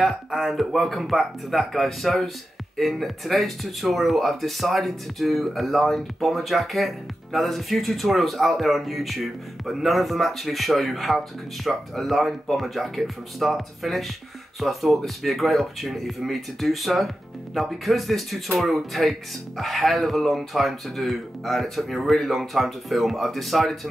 Hiya and welcome back to That Guy Sews. In today's tutorial I've decided to do a lined bomber jacket. Now there's a few tutorials out there on YouTube but none of them actually show you how to construct a lined bomber jacket from start to finish so I thought this would be a great opportunity for me to do so. Now because this tutorial takes a hell of a long time to do and it took me a really long time to film I've decided to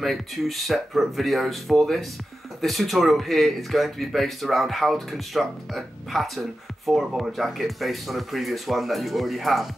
make two separate videos for this. This tutorial here is going to be based around how to construct a pattern for a bomber jacket based on a previous one that you already have.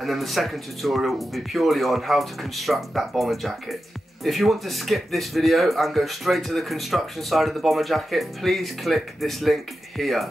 And then the second tutorial will be purely on how to construct that bomber jacket. If you want to skip this video and go straight to the construction side of the bomber jacket, please click this link here.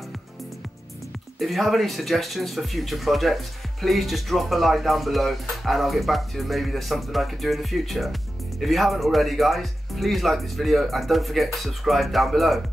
If you have any suggestions for future projects, please just drop a line down below and I'll get back to you maybe there's something I could do in the future. If you haven't already guys, please like this video and don't forget to subscribe down below.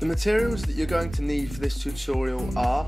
The materials that you're going to need for this tutorial are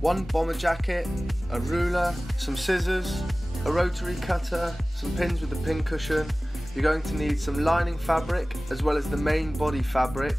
one bomber jacket, a ruler, some scissors, a rotary cutter, some pins with a pin cushion, you're going to need some lining fabric as well as the main body fabric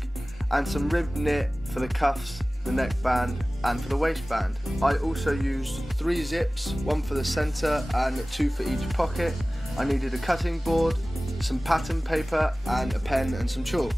and some ribbed knit for the cuffs, the neckband and for the waistband. I also used three zips, one for the centre and two for each pocket. I needed a cutting board, some pattern paper and a pen and some chalk.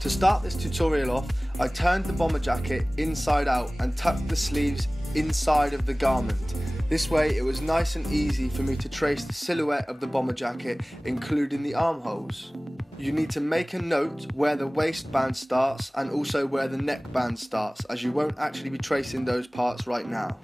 To start this tutorial off, I turned the bomber jacket inside out and tucked the sleeves inside of the garment. This way it was nice and easy for me to trace the silhouette of the bomber jacket including the armholes. You need to make a note where the waistband starts and also where the neckband starts as you won't actually be tracing those parts right now.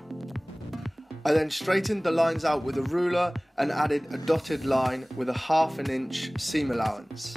I then straightened the lines out with a ruler and added a dotted line with a half an inch seam allowance.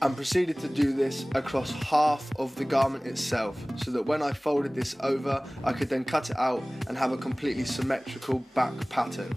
And proceeded to do this across half of the garment itself so that when I folded this over I could then cut it out and have a completely symmetrical back pattern.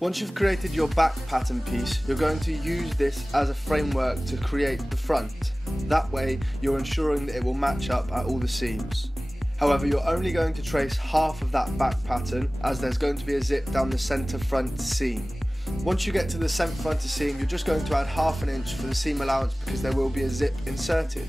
Once you've created your back pattern piece, you're going to use this as a framework to create the front. That way, you're ensuring that it will match up at all the seams. However, you're only going to trace half of that back pattern as there's going to be a zip down the centre front seam. Once you get to the centre front seam, you're just going to add half an inch for the seam allowance because there will be a zip inserted.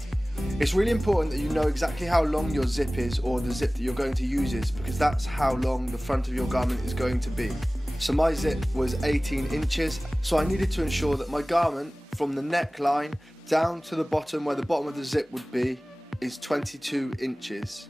It's really important that you know exactly how long your zip is or the zip that you're going to use is because that's how long the front of your garment is going to be. So my zip was 18 inches, so I needed to ensure that my garment from the neckline down to the bottom where the bottom of the zip would be is 22 inches.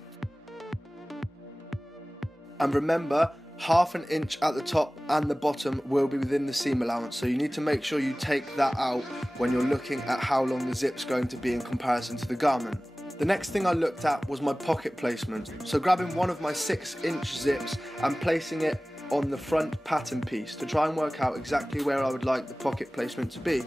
And remember, half an inch at the top and the bottom will be within the seam allowance. So you need to make sure you take that out when you're looking at how long the zip's going to be in comparison to the garment. The next thing I looked at was my pocket placement. So grabbing one of my six inch zips and placing it on the front pattern piece to try and work out exactly where I would like the pocket placement to be.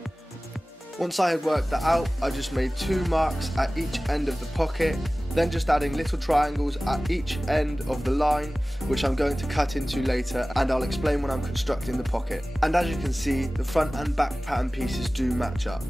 Once I had worked that out, I just made two marks at each end of the pocket then just adding little triangles at each end of the line, which I'm going to cut into later and I'll explain when I'm constructing the pocket. And as you can see, the front and back pattern pieces do match up.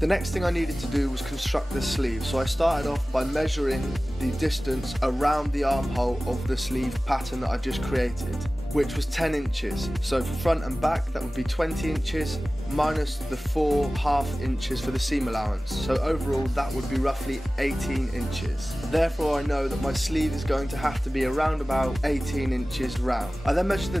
The next thing I needed to do was construct the sleeve, so I started off by measuring the distance around the armhole of the sleeve pattern that I've just created which was 10 inches. So for front and back, that would be 20 inches minus the four half inches for the seam allowance. So overall, that would be roughly 18 inches. Therefore, I know that my sleeve is going to have to be around about 18 inches round. I then measured the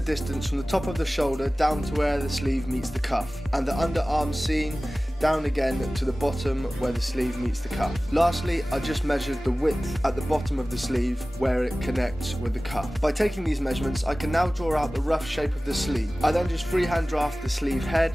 distance from the top of the shoulder down to where the sleeve meets the cuff and the underarm seam down again to the bottom where the sleeve meets the cuff. Lastly, I just measured the width at the bottom of the sleeve where it connects with the cuff. By taking these measurements, I can now draw out the rough shape of the sleeve. I then just freehand draft the sleeve head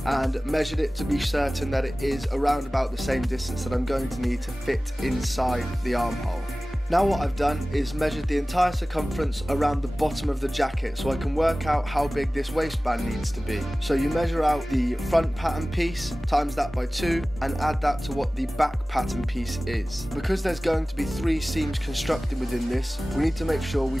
and measured it to be certain that it is around about the same distance that I'm going to need to fit inside the armhole. Now what I've done is measured the entire circumference around the bottom of the jacket so I can work out how big this waistband needs to be. So you measure out the front pattern piece, times that by 2 and add that to what the back pattern piece is. Because there's going to be 3 seams constructed within this, we need to make sure we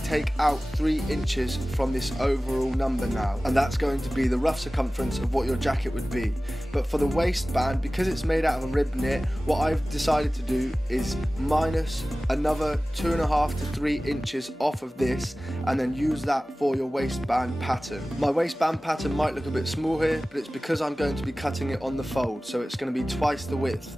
take out 3 inches from this overall number now and that's going to be the rough circumference of what your jacket would be. But for the waistband, because it's made out of a rib knit, what I've decided to do is minus another two and a half to three inches off of this and then use that for your waistband pattern. My waistband pattern might look a bit small here, but it's because I'm going to be cutting it on the fold, so it's going to be twice the width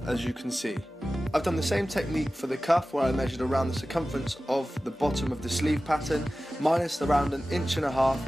as you can see. I've done the same technique for the cuff where I measured around the circumference of the bottom of the sleeve pattern, minus around an inch and a half,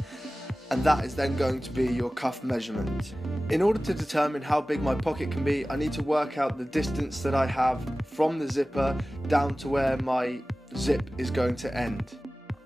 and that is then going to be your cuff measurement. In order to determine how big my pocket can be, I need to work out the distance that I have from the zipper down to where my zip is going to end.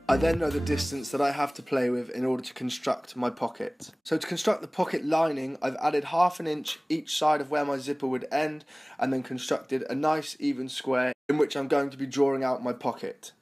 I then know the distance that I have to play with in order to construct my pocket. So to construct the pocket lining, I've added half an inch each side of where my zipper would end and then constructed a nice even square in which I'm going to be drawing out my pocket.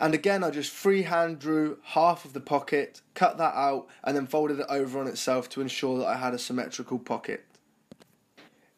And again, I just freehand drew half of the pocket, cut that out, and then folded it over on itself to ensure that I had a symmetrical pocket.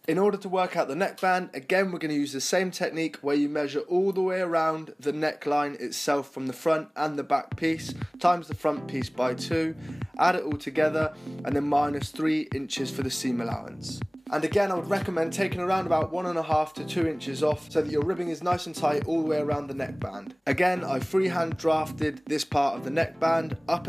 In order to work out the neckband, again we're going to use the same technique where you measure all the way around the neckline itself from the front and the back piece, times the front piece by 2, add it all together, and then minus 3 inches for the seam allowance. And again, I would recommend taking around about one and a half to two inches off so that your ribbing is nice and tight all the way around the neckband. Again, I freehand drafted this part of the neckband up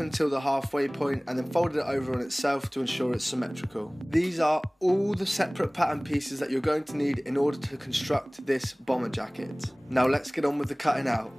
until the halfway point and then folded it over on itself to ensure it's symmetrical. These are all the separate pattern pieces that you're going to need in order to construct this bomber jacket. Now let's get on with the cutting out.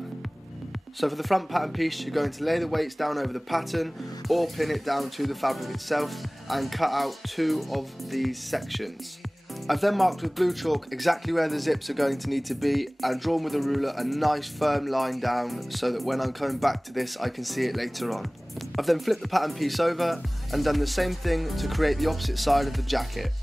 So for the front pattern piece, you're going to lay the weights down over the pattern or pin it down to the fabric itself and cut out two of these sections. I've then marked with blue chalk exactly where the zips are going to need to be and drawn with a ruler a nice firm line down so that when I'm coming back to this I can see it later on. I've then flipped the pattern piece over and done the same thing to create the opposite side of the jacket.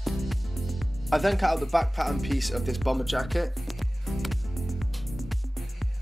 I've then cut out the back pattern piece of this bomber jacket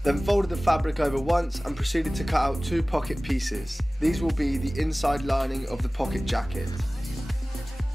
then folded the fabric over once and proceeded to cut out two pocket pieces. These will be the inside lining of the pocket jacket.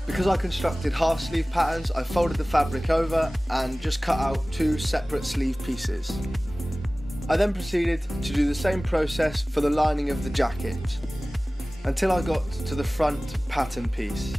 Because I constructed half sleeve patterns, I folded the fabric over and just cut out two separate sleeve pieces. I then proceeded to do the same process for the lining of the jacket until I got to the front pattern piece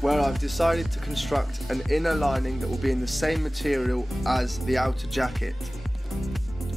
where I've decided to construct an inner lining that will be in the same material as the outer jacket.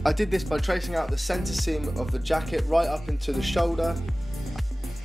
I did this by tracing out the centre seam of the jacket right up into the shoulder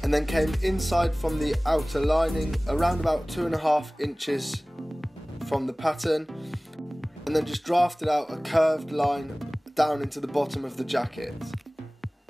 and then came inside from the outer lining around about two and a half inches from the pattern and then just drafted out a curved line down into the bottom of the jacket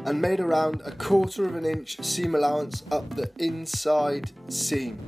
and made around a quarter of an inch seam allowance up the inside seam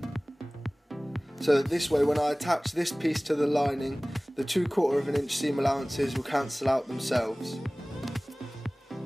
so that this way when I attach this piece to the lining the two quarter of an inch seam allowances will cancel out themselves.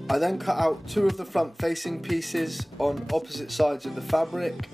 I then cut out two of the front facing pieces on opposite sides of the fabric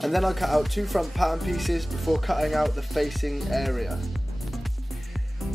and then I cut out two front pattern pieces before cutting out the facing area.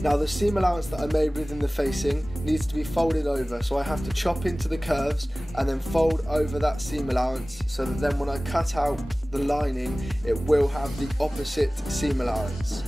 Now the seam allowance that I made within the facing needs to be folded over so I have to chop into the curves and then fold over that seam allowance so that then when I cut out the lining it will have the opposite seam allowance.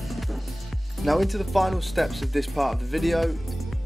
Now into the final steps of this part of the video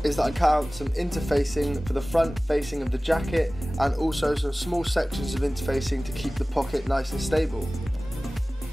is that I cut out some interfacing for the front facing of the jacket and also some small sections of interfacing to keep the pocket nice and stable.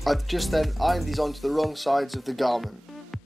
I've just then ironed these onto the wrong sides of the garment.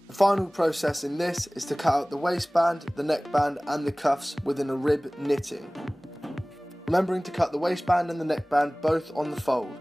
The final process in this is to cut out the waistband, the neckband and the cuffs within a rib knitting. Remembering to cut the waistband and the neckband both on the fold.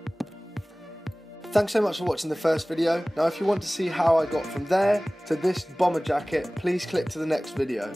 Thanks so much for watching the first video. Now if you want to see how I got from there to this bomber jacket, please click to the next video.